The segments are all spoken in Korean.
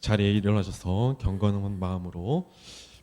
자리에 일어나셔서 경건한 마음으로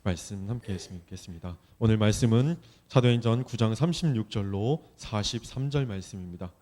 말씀 함께 했으면 좋겠습니다. 오늘 말씀은 사도행전 9장 36절로 43절 말씀입니다.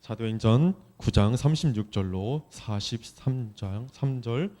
사도행전 9장 36절로 43장 3절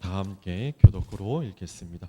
다 함께 교독으로 읽겠습니다.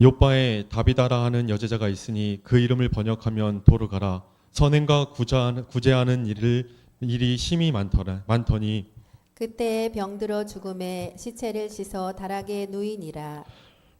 요바에 다비다라 하는 여제자가 있으니 그 이름을 번역하면 도르가라 선행과 구자- 구제하는 일을 일이 심히 많더라 많더니 그때 병들어 죽음에 시체를 씻어 다락에 누이니라.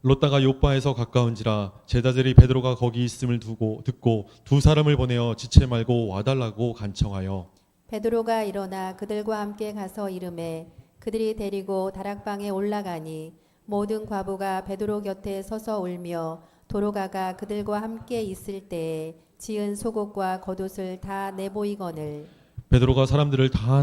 롯다가 요바에서 가까운지라 제자들이 베드로가 거기 있음을 두고 듣고 두 사람을 보내어 지체 말고 와달라고 간청하여 베드로가 일어나 그들과 함께 가서 이름에 그들이 데리고 다락방에 올라가니 모든 과부가 베드로 곁에 서서 울며 도로가가 그들과 함께 있을 때에 지은 속옷과 겉옷을 다 내보이거늘 베드로가 사람들을 다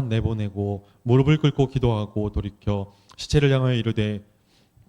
내보내고 무릎을 꿇고 기도하고 돌이켜 시체를 향하여 이르되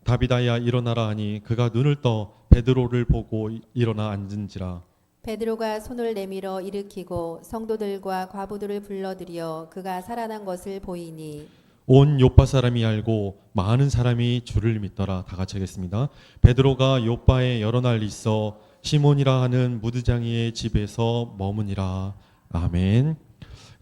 다비다야 일어나라 하니 그가 눈을 떠 베드로를 보고 일어나 앉은지라 베드로가 손을 내밀어 일으키고 성도들과 과부들을 불러들여 그가 살아난 것을 보이니 온 요파 사람이 알고 많은 사람이 주를 믿더라 다 같이 하겠습니다. 베드로가 요파에 여러 날 있어 시몬이라 하는 무드장이의 집에서 머무니라 아멘.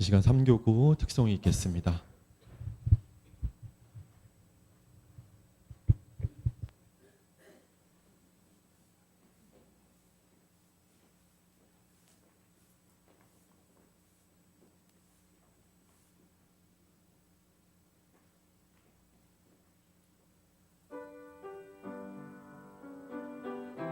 이 시간 3교구 특송이 있겠습니다.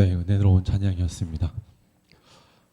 네, 은혜로운 찬양이었습니다.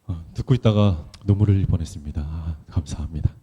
어, 듣고 있다가 눈물을 흘릴 뻔했습니다. 아, 감사합니다.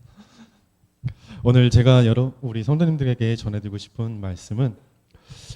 오늘 제가 여러 우리 성도님들에게 전해드리고 싶은 말씀은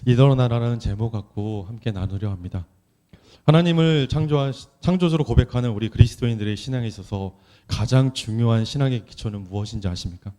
이더나라는 제목 갖고 함께 나누려 합니다. 하나님을 창조 창조주로 고백하는 우리 그리스도인들의 신앙에 있어서 가장 중요한 신앙의 기초는 무엇인지 아십니까?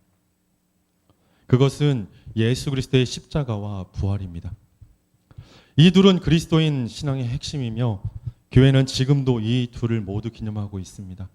그것은 예수 그리스도의 십자가와 부활입니다. 이 둘은 그리스도인 신앙의 핵심이며 교회는 지금도 이 둘을 모두 기념하고 있습니다.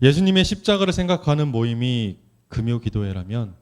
예수님의 십자가를 생각하는 모임이 금요 기도회라면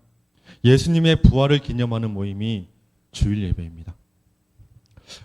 예수님의 부활을 기념하는 모임이 주일 예배입니다.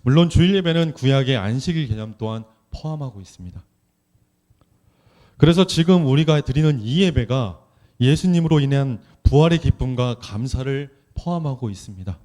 물론 주일 예배는 구약의 안식일 개념 또한 포함하고 있습니다. 그래서 지금 우리가 드리는 이 예배가 예수님으로 인한 부활의 기쁨과 감사를 포함하고 있습니다.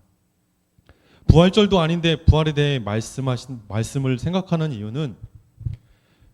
부활절도 아닌데 부활에 대해 말씀하신 말씀을 생각하는 이유는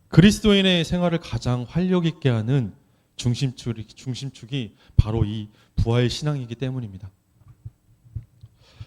그리스도인의 생활을 가장 활력 있게 하는 중심축이, 중심축이 바로 이 부활 신앙이기 때문입니다.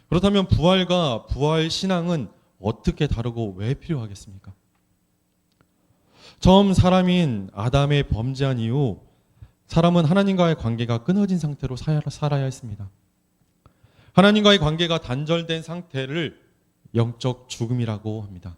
그렇다면 부활과 부활 신앙은 어떻게 다르고 왜 필요하겠습니까? 처음 사람인 아담의 범죄한 이후 사람은 하나님과의 관계가 끊어진 상태로 사- 살아야 했습니다. 하나님과의 관계가 단절된 상태를 영적 죽음이라고 합니다.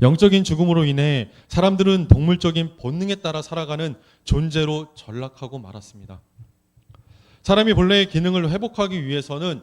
영적인 죽음으로 인해 사람들은 동물적인 본능에 따라 살아가는 존재로 전락하고 말았습니다. 사람이 본래의 기능을 회복하기 위해서는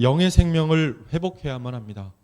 영의 생명을 회복해야만 합니다.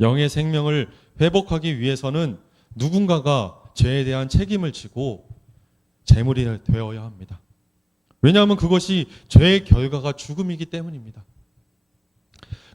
영의 생명을 회복하기 위해서는 누군가가 죄에 대한 책임을 지고 재물이 되어야 합니다. 왜냐하면 그것이 죄의 결과가 죽음이기 때문입니다.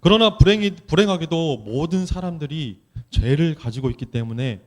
그러나 불행이, 불행하게도 모든 사람들이 죄를 가지고 있기 때문에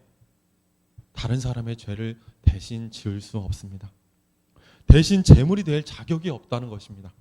다른 사람의 죄를 대신 지을 수 없습니다. 대신 재물이 될 자격이 없다는 것입니다.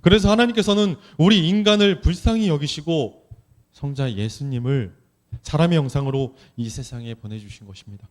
그래서 하나님께서는 우리 인간을 불쌍히 여기시고 성자 예수님을 사람의 형상으로 이 세상에 보내주신 것입니다.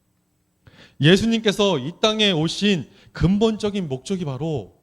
예수님께서 이 땅에 오신 근본적인 목적이 바로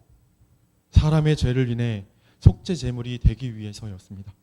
사람의 죄를 인해 속죄 제물이 되기 위해서였습니다.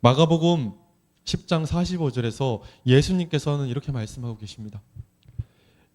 마가복음 10장 45절에서 예수님께서는 이렇게 말씀하고 계십니다.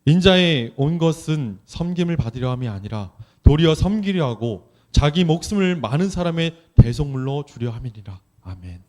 인자에 온 것은 섬김을 받으려 함이 아니라 도리어 섬기려 하고 자기 목숨을 많은 사람의 대속물로 주려 함이니라. 아멘.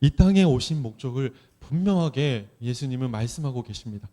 이 땅에 오신 목적을 분명하게 예수님은 말씀하고 계십니다.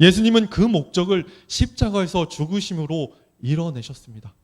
예수님은 그 목적을 십자가에서 죽으심으로 이뤄내셨습니다.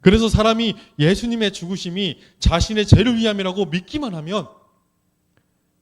그래서 사람이 예수님의 죽으심이 자신의 죄를 위함이라고 믿기만 하면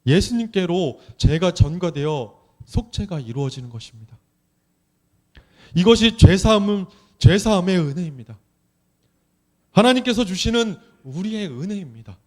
예수님께로 죄가 전가되어 속죄가 이루어지는 것입니다. 이것이 죄사함은 죄사함의 은혜입니다. 하나님께서 주시는 우리의 은혜입니다.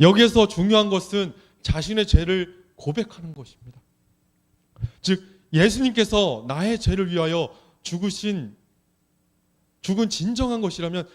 여기에서 중요한 것은 자신의 죄를 고백하는 것입니다. 즉 예수님께서 나의 죄를 위하여 죽으신 죽은 진정한 것이라면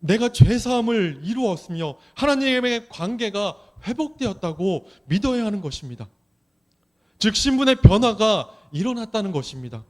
내가 죄 사함을 이루었으며 하나님의 관계가 회복되었다고 믿어야 하는 것입니다. 즉 신분의 변화가 일어났다는 것입니다.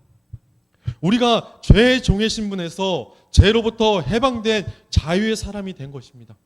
우리가 죄의 종의 신분에서 죄로부터 해방된 자유의 사람이 된 것입니다.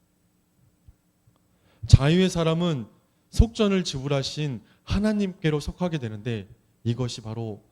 자유의 사람은 속전을 지불하신 하나님께로 속하게 되는데 이것이 바로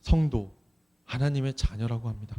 성도, 하나님의 자녀라고 합니다.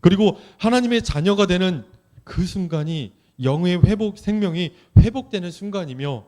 그리고 하나님의 자녀가 되는 그 순간이 영의 회복, 생명이 회복되는 순간이며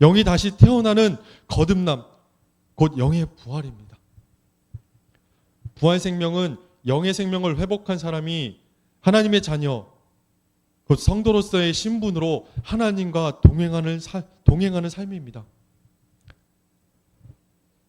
영이 다시 태어나는 거듭남, 곧 영의 부활입니다. 부활 생명은 영의 생명을 회복한 사람이 하나님의 자녀, 곧 성도로서의 신분으로 하나님과 동행하는, 사- 동행하는 삶입니다.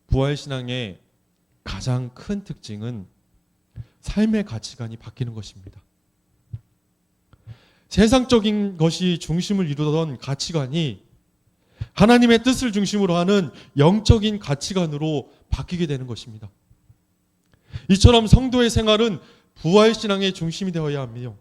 부활 신앙의 가장 큰 특징은 삶의 가치관이 바뀌는 것입니다. 세상적인 것이 중심을 이루던 가치관이 하나님의 뜻을 중심으로 하는 영적인 가치관으로 바뀌게 되는 것입니다. 이처럼 성도의 생활은 부활 신앙의 중심이 되어야 하며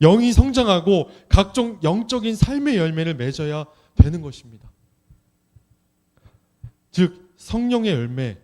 영이 성장하고 각종 영적인 삶의 열매를 맺어야 되는 것입니다. 즉 성령의 열매,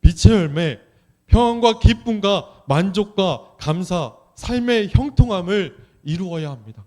빛의 열매, 평안과 기쁨과 만족과 감사, 삶의 형통함을 이루어야 합니다.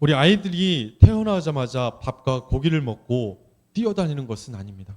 우리 아이들이 태어나자마자 밥과 고기를 먹고 뛰어다니는 것은 아닙니다.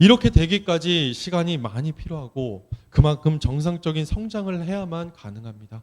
이렇게 되기까지 시간이 많이 필요하고 그만큼 정상적인 성장을 해야만 가능합니다.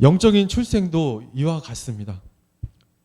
영적인 출생도 이와 같습니다.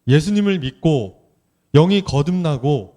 예수님을 믿고 영이 거듭나고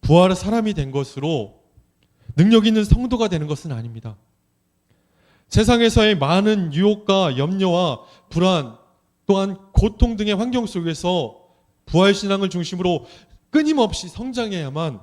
부활의 사람이 된 것으로 능력 있는 성도가 되는 것은 아닙니다. 세상에서의 많은 유혹과 염려와 불안, 또한 고통 등의 환경 속에서 부활 신앙을 중심으로 끊임없이 성장해야만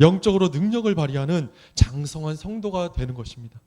영적으로 능력을 발휘하는 장성한 성도가 되는 것입니다.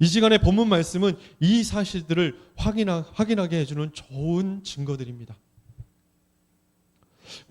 이 시간의 본문 말씀은 이 사실들을 확인하, 확인하게 해주는 좋은 증거들입니다.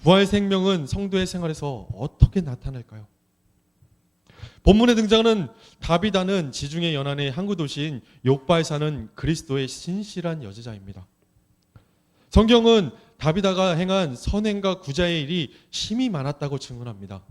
부활 생명은 성도의 생활에서 어떻게 나타날까요? 본문에 등장하는 다비다는 지중해 연안의 항구 도시인 욕바에 사는 그리스도의 신실한 여제자입니다. 성경은 다비다가 행한 선행과 구자의 일이 심히 많았다고 증언합니다.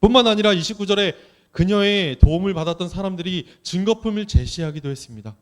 뿐만 아니라 29절에 그녀의 도움을 받았던 사람들이 증거품을 제시하기도 했습니다.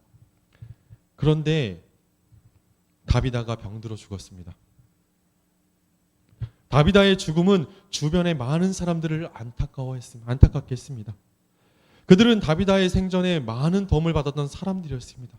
그런데 다비다가 병들어 죽었습니다. 다비다의 죽음은 주변의 많은 사람들을 안타까워했습니다. 안타깝게 했습니다. 그들은 다비다의 생전에 많은 도움을 받았던 사람들이었습니다.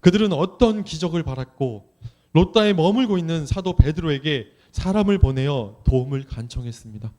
그들은 어떤 기적을 바랐고 롯다에 머물고 있는 사도 베드로에게 사람을 보내어 도움을 간청했습니다.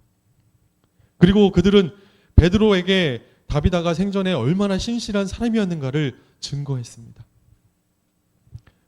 그리고 그들은 베드로에게 다비다가 생전에 얼마나 신실한 사람이었는가를 증거했습니다.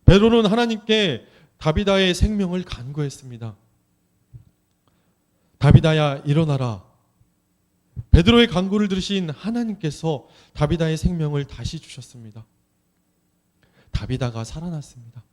베드로는 하나님께 다비다의 생명을 간구했습니다. 다비다야 일어나라. 베드로의 간구를 들으신 하나님께서 다비다의 생명을 다시 주셨습니다. 다비다가 살아났습니다.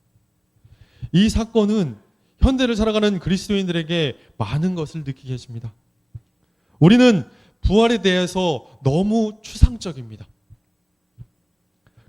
이 사건은 현대를 살아가는 그리스도인들에게 많은 것을 느끼게 해줍니다. 우리는 부활에 대해서 너무 추상적입니다.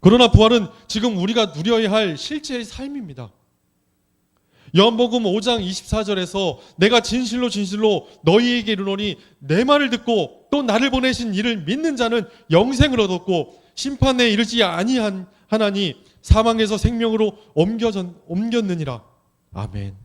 그러나 부활은 지금 우리가 누려야 할 실제의 삶입니다. 요한복음 5장 24절에서 내가 진실로 진실로 너희에게 이르노니 내 말을 듣고 또 나를 보내신 이를 믿는 자는 영생을 얻었고 심판에 이르지 아니한 하나니 사망에서 생명으로 옮겨전, 옮겼느니라. 아멘.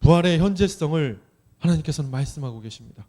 부활의 현재성을 하나님께서는 말씀하고 계십니다.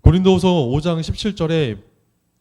고린도후서 5장 17절에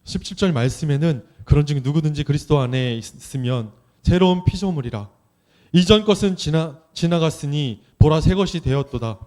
17절 말씀에는 그런 즉 누구든지 그리스도 안에 있으면 새로운 피조물이라 이전 것은 지나 지나갔으니 보라 새 것이 되었도다.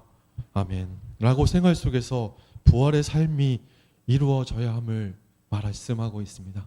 아멘 라고 생활 속에서 부활의 삶이 이루어져야 함을 말씀하고 있습니다.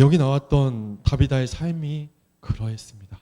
여기 나왔던 다비다의 삶이 그러했습니다.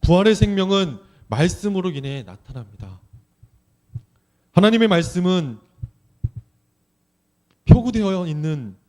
부활의 생명은 말씀으로 인해 나타납니다. 하나님의 말씀은 표구되어 있는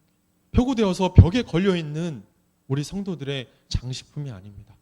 표구되어서 벽에 걸려 있는 우리 성도들의 장식품이 아닙니다.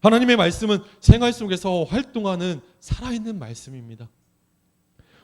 하나님의 말씀은 생활 속에서 활동하는 살아있는 말씀입니다.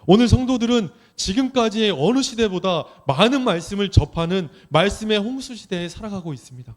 오늘 성도들은 지금까지의 어느 시대보다 많은 말씀을 접하는 말씀의 홍수 시대에 살아가고 있습니다.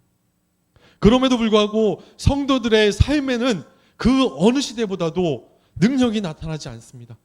그럼에도 불구하고 성도들의 삶에는 그 어느 시대보다도 능력이 나타나지 않습니다.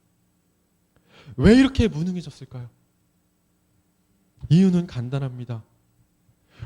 왜 이렇게 무능해졌을까요? 이유는 간단합니다.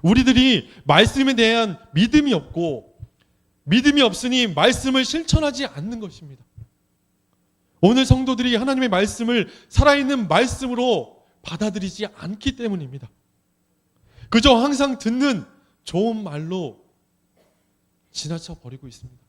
우리들이 말씀에 대한 믿음이 없고 믿음이 없으니 말씀을 실천하지 않는 것입니다. 오늘 성도들이 하나님의 말씀을 살아있는 말씀으로 받아들이지 않기 때문입니다. 그저 항상 듣는 좋은 말로 지나쳐 버리고 있습니다.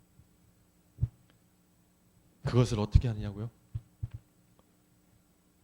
그것을 어떻게 하느냐고요?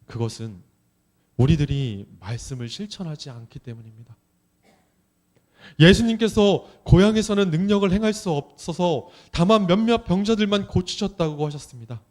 그것은 우리들이 말씀을 실천하지 않기 때문입니다. 예수님께서 고향에서는 능력을 행할 수 없어서 다만 몇몇 병자들만 고치셨다고 하셨습니다.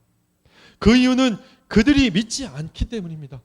그 이유는 그들이 믿지 않기 때문입니다.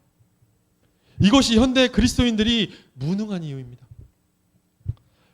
이것이 현대 그리스도인들이 무능한 이유입니다.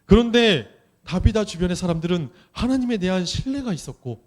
그런데 다비다 주변의 사람들은 하나님에 대한 신뢰가 있었고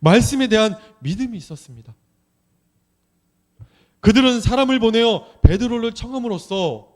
말씀에 대한 믿음이 있었습니다. 그들은 사람을 보내어 베드로를 청함으로써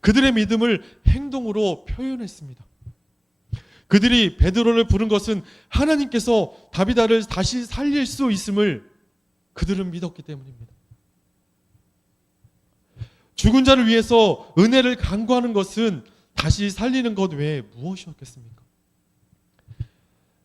그들의 믿음을 행동으로 표현했습니다. 그들이 베드로를 부른 것은 하나님께서 다비다를 다시 살릴 수 있음을 그들은 믿었기 때문입니다. 죽은 자를 위해서 은혜를 간구하는 것은 다시 살리는 것 외에 무엇이었겠습니까?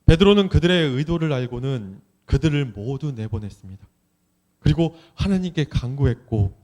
베드로는 그들의 의도를 알고는 그들을 모두 내보냈습니다. 그리고 하나님께 간구했고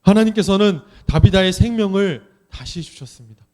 하나님께서는 다비다의 생명을 다시 주셨습니다.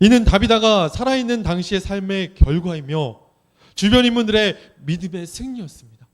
이는 다비다가 살아있는 당시의 삶의 결과이며 주변 인물들의 믿음의 승리였습니다.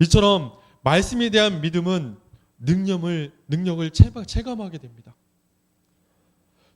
이처럼 말씀에 대한 믿음은 능력을 능력을 체감하게 됩니다.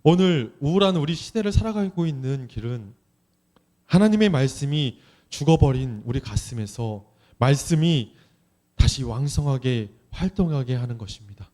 오늘 우울한 우리 시대를 살아가고 있는 길은 하나님의 말씀이 죽어버린 우리 가슴에서 말씀이 다시 왕성하게 활동하게 하는 것입니다.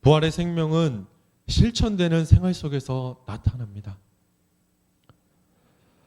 부활의 생명은 실천되는 생활 속에서 나타납니다.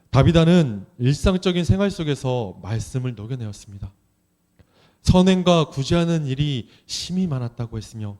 다비다는 일상적인 생활 속에서 말씀을 녹여내었습니다. 선행과 구제하는 일이 심히 많았다고 했으며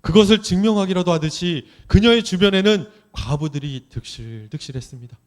그것을 증명하기라도 하듯이 그녀의 주변에는 과부들이 득실득실했습니다.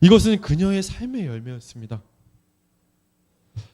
이것은 그녀의 삶의 열매였습니다.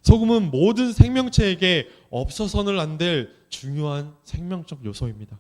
소금은 모든 생명체에게 없어서는 안 될 중요한 생명적 요소입니다.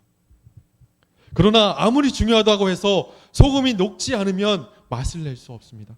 그러나 아무리 중요하다고 해서 소금이 녹지 않으면 맛을 낼 수 없습니다.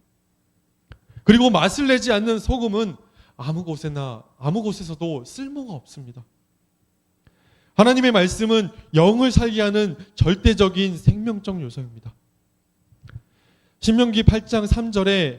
그리고 맛을 내지 않는 소금은 아무 곳에나 아무 곳에서도 쓸모가 없습니다. 하나님의 말씀은 영을 살게 하는 절대적인 생명적 요소입니다. 신명기 8장 3절에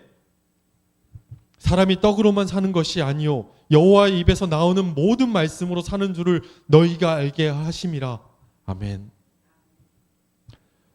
사람이 떡으로만 사는 것이 아니요 여호와의 입에서 나오는 모든 말씀으로 사는 줄을 너희가 알게 하심이라. 아멘.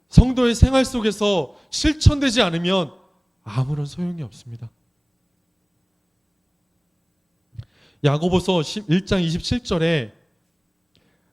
성도의 생활 속에서 실천되지 않으면 아무런 소용이 없습니다. 야고보서 1장 27절에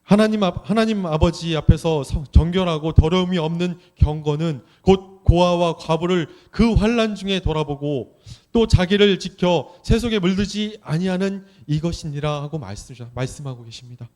하나님 앞 하나님 아버지 앞에서 성- 정결하고 더러움이 없는 경건은 곧 고아와 과부를 그 환란 중에 돌아보고 또 자기를 지켜 세속에 물들지 아니하는 이것이니라 하고 말씀, 말씀하고 계십니다.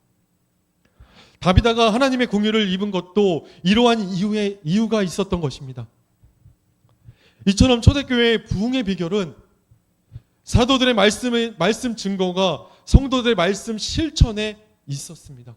다비다가 하나님의 공유를 입은 것도 이러한 이유의 이유가 있었던 것입니다. 이처럼 초대교회의 부흥의 비결은 사도들의 말씀의 말씀 증거가 성도들의 말씀 실천에 있었습니다.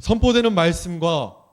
선포되는 말씀과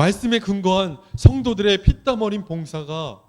말씀에 근거한 성도들의 피땀 어린 봉사가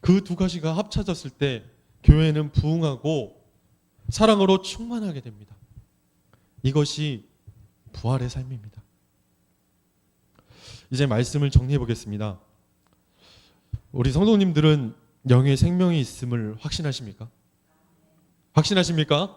그 두 가지가 합쳐졌을 때 교회는 부흥하고 사랑으로 충만하게 됩니다. 이것이 부활의 삶입니다. 이제 말씀을 정리해 보겠습니다. 우리 성도님들은 영의 생명이 있음을 확신하십니까? 확신하십니까?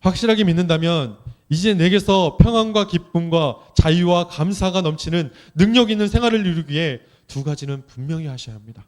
확실하게 믿는다면 이제 내게서 평안과 기쁨과 자유와 감사가 넘치는 능력 있는 생활을 이루기 위해 두 가지는 분명히 하셔야 합니다.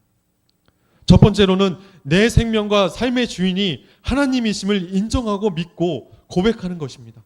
첫 번째로는 내 생명과 삶의 주인이 하나님이심을 인정하고 믿고 고백하는 것입니다.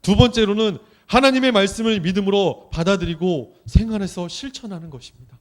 두 번째로는 하나님의 말씀을 믿음으로 받아들이고 생활에서 실천하는 것입니다.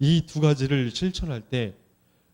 이 두 가지를 실천할 때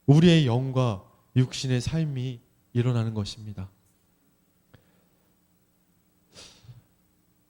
우리의 영과 육신의 삶이 일어나는 것입니다.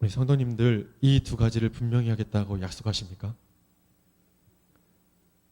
우리 성도님들 이 두 가지를 분명히 하겠다고 약속하십니까?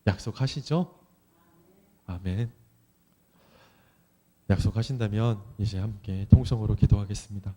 약속하시죠? 아멘. 약속하신다면 이제 함께 통성으로 기도하겠습니다.